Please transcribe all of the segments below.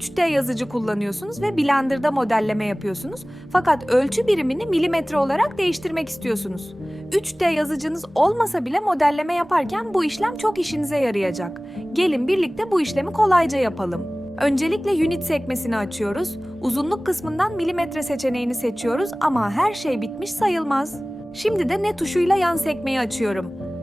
3D yazıcı kullanıyorsunuz ve Blender'da modelleme yapıyorsunuz. Fakat ölçü birimini milimetre olarak değiştirmek istiyorsunuz. 3D yazıcınız olmasa bile modelleme yaparken bu işlem çok işinize yarayacak. Gelin birlikte bu işlemi kolayca yapalım. Öncelikle unit sekmesini açıyoruz. Uzunluk kısmından milimetre seçeneğini seçiyoruz ama her şey bitmiş sayılmaz. Şimdi de ne tuşuyla yan sekmeyi açıyorum.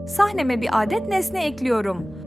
Sahneme bir adet nesne ekliyorum.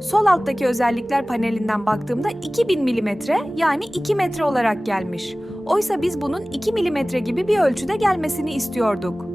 Sol alttaki özellikler panelinden baktığımda 2000 milimetre yani 2 metre olarak gelmiş. Oysa biz bunun 2 milimetre gibi bir ölçüde gelmesini istiyorduk.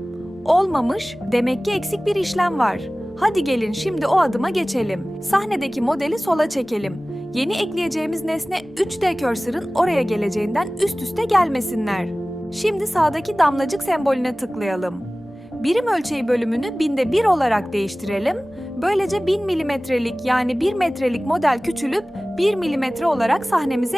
Olmamış, demek ki eksik bir işlem var. Hadi gelin şimdi o adıma geçelim. Sahnedeki modeli sola çekelim. Yeni ekleyeceğimiz nesne 3D cursor'ın oraya geleceğinden üst üste gelmesinler. Şimdi sağdaki damlacık sembolüne tıklayalım. Birim ölçeği bölümünü binde bir olarak değiştirelim. Böylece 1000 milimetrelik yani 1 metrelik model küçülüp 1 milimetre olarak sahnemize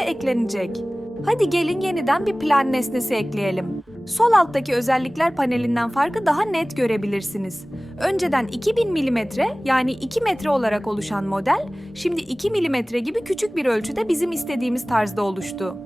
eklenecek. Hadi gelin yeniden bir plan nesnesi ekleyelim. Sol alttaki özellikler panelinden farkı daha net görebilirsiniz. Önceden 2000 milimetre yani 2 metre olarak oluşan model, şimdi 2 milimetre gibi küçük bir ölçüde bizim istediğimiz tarzda oluştu.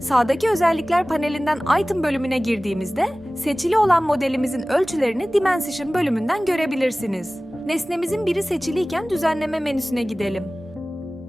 Sağdaki özellikler panelinden item bölümüne girdiğimizde seçili olan modelimizin ölçülerini Dimension bölümünden görebilirsiniz. Nesnemizin biri seçiliyken düzenleme menüsüne gidelim.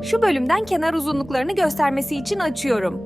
Şu bölümden kenar uzunluklarını göstermesi için açıyorum.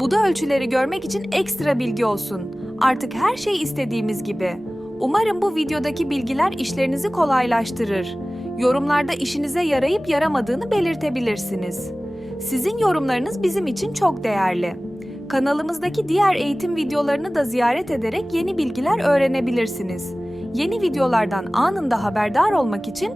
Bu da ölçüleri görmek için ekstra bilgi olsun. Artık her şey istediğimiz gibi. Umarım bu videodaki bilgiler işlerinizi kolaylaştırır. Yorumlarda işinize yarayıp yaramadığını belirtebilirsiniz. Sizin yorumlarınız bizim için çok değerli. Kanalımızdaki diğer eğitim videolarını da ziyaret ederek yeni bilgiler öğrenebilirsiniz. Yeni videolardan anında haberdar olmak için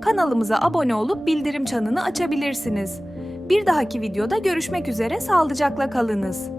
kanalımıza abone olup bildirim çanını açabilirsiniz. Bir dahaki videoda görüşmek üzere sağlıcakla kalınız.